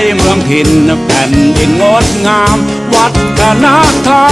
ยเมืองถิ่นแผ่นดินงดงาม วัฒนธรร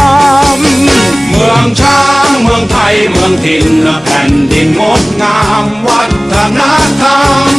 ม เมืองช้างเมืองไทยเมืองถิ่นแผ่นดินงดงาม วัฒนธรรม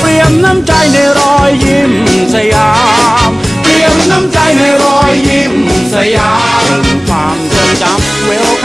เปลี่ยมน้ำใจในรอยยิ้มสยาม เปลี่ยมน้ำใจในรอยยิ้มสยามความทรงจำเวล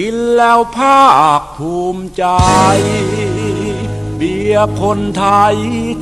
กินแล้วภาคภูมิใจ เบียร์คนไทย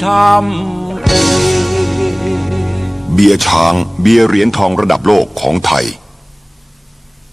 ทำเอง เบียร์ช้าง เบียร์เหรียญทองระดับโลกของไทย